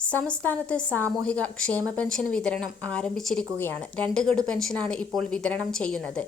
സംസ്ഥാനത്ത് സാമൂഹിക ക്ഷേമ പെൻഷൻ വിതരണം ആരംഭിച്ചിരിക്കുകയാണ്. രണ്ട് ഗഡു പെൻഷനാണ് ഇപ്പോൾ വിതരണം ചെയ്യുന്നത്.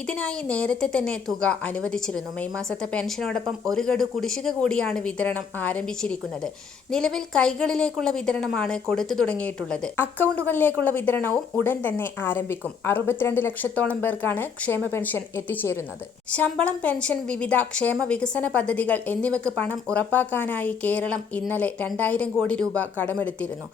ഇതിനായി നേരത്തെ തന്നെ തുക അനുവദിച്ചിരുന്നു. മെയ് മാസത്തെ പെൻഷനോടൊപ്പം ഒരു ഗഡു കുടിശ്ശിക കൂടിയാണ് വിതരണം ആരംഭിച്ചിരിക്കുന്നത്. നിലവിൽ കൈകളിലേക്കുള്ള വിതരണമാണ് കൊടുത്തു തുടങ്ങിയിട്ടുള്ളത്. അക്കൗണ്ടുകളിലേക്കുള്ള വിതരണവും ഉടൻ തന്നെ ആരംഭിക്കും. അറുപത്തിരണ്ട് ലക്ഷത്തോളം പേർക്കാണ് ക്ഷേമ പെൻഷൻ എത്തിച്ചേരുന്നത്. ശമ്പളം പെൻഷൻ വിവിധ ക്ഷേമ വികസന പദ്ധതികൾ എന്നിവയ്ക്ക് പണം ഉറപ്പാക്കാനായി കേരളം ഇന്നലെ രണ്ടായിരം കോടി രൂപ കടമെടുത്തിരുന്നു.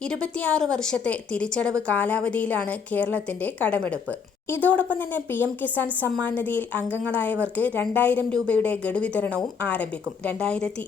ഇരുപത്തിയാറ് വർഷത്തെ തിരിച്ചടവ് കാലാവധിയിലാണ് കേരളത്തിന്റെ കടമെടുപ്പ്. ഇതോടൊപ്പം തന്നെ പി എം കിസാൻ സമ്മാൻ നിധിയിൽ അംഗങ്ങളായവർക്ക് രണ്ടായിരം രൂപയുടെ ഗഡുവിതരണവും ആരംഭിക്കും. രണ്ടായിരത്തി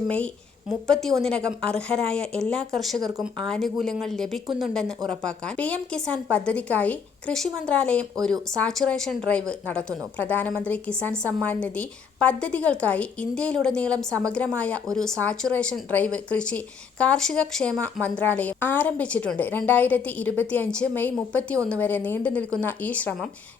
മെയ് മുപ്പത്തിയൊന്നിനകം അർഹരായ എല്ലാ കർഷകർക്കും ആനുകൂല്യങ്ങൾ ലഭിക്കുന്നുണ്ടെന്ന് ഉറപ്പാക്കാൻ പി എം കിസാൻ പദ്ധതിക്കായി കൃഷി മന്ത്രാലയം ഒരു സാച്ചുറേഷൻ ഡ്രൈവ് നടത്തുന്നു. പ്രധാനമന്ത്രി കിസാൻ സമ്മാൻ നിധി പദ്ധതികൾക്കായി ഇന്ത്യയിലുടനീളം സമഗ്രമായ ഒരു സാച്ചുറേഷൻ ഡ്രൈവ് കൃഷി കാർഷിക ക്ഷേമ മന്ത്രാലയം ആരംഭിച്ചിട്ടുണ്ട്. രണ്ടായിരത്തി ഇരുപത്തിയഞ്ച് മെയ് മുപ്പത്തിയൊന്ന് വരെ നീണ്ടു നിൽക്കുന്ന ഈ ശ്രമം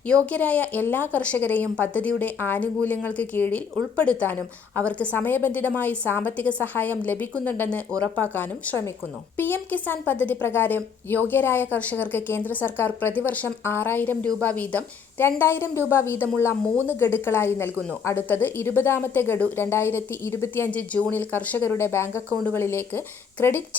യോഗ്യരായ എല്ലാ കർഷകരെയും പദ്ധതിയുടെ ആനുകൂല്യങ്ങൾക്ക് കീഴിൽ ഉൾപ്പെടുത്താനും അവർക്ക് സമയബന്ധിതമായി സാമ്പത്തിക സഹായം ലഭിക്കുന്നുണ്ടെന്ന് ഉറപ്പാക്കാനും ശ്രമിക്കുന്നു. പി എം കിസാൻ പദ്ധതി പ്രകാരം യോഗ്യരായ കർഷകർക്ക് കേന്ദ്ര സർക്കാർ പ്രതിവർഷം ആറായിരം രൂപ വീതം രണ്ടായിരം രൂപ വീതമുള്ള മൂന്ന് ഗഡുക്കളായി നൽകുന്നു. അടുത്തത് ഇരുപതാമത്തെ ഗഡു രണ്ടായിരത്തി ഇരുപത്തിയഞ്ച് ജൂണിൽ കർഷകരുടെ ബാങ്ക് അക്കൗണ്ടുകളിലേക്ക് ക്രെഡിറ്റ്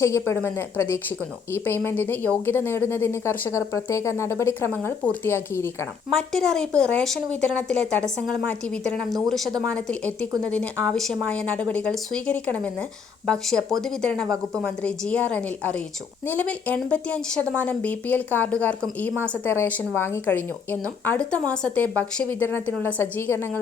ചെയ്യപ്പെടുമെന്ന് പ്രതീക്ഷിക്കുന്നു. ഈ പേയ്മെന്റിന് യോഗ്യത നേടുന്നതിന് കർഷകർ പ്രത്യേക നടപടിക്രമങ്ങൾ പൂർത്തിയാക്കിയിരിക്കണം. മറ്റൊരറിയിപ്പ് റേഷൻ വിതരണത്തിലെ തടസ്സങ്ങൾ മാറ്റി വിതരണം നൂറ് ശതമാനത്തിൽ എത്തിക്കുന്നതിന് ആവശ്യമായ നടപടികൾ സ്വീകരിക്കണമെന്ന് ഭക്ഷ്യ പൊതുവിതരണ വകുപ്പ് മന്ത്രി ജി ആർ അനിൽ അറിയിച്ചു. നിലവിൽ എൺപത്തിയഞ്ച് ശതമാനം ബി പി എൽ കാർഡുകാർക്കും ഈ മാസത്തെ റേഷൻ വാങ്ങിക്കഴിഞ്ഞു എന്നും അടുത്ത മാസത്തെ ഭക്ഷ്യവിതരണത്തിനുള്ള സജ്ജീകരണങ്ങൾ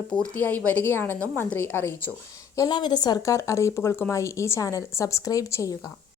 പൂർത്തിയായി വരികയാണെന്നും മന്ത്രി അറിയിച്ചു. എല്ലാവിധ സർക്കാർ അറിയിപ്പുകൾക്കുമായി ഈ ചാനൽ സബ്സ്ക്രൈബ് ചെയ്യുക.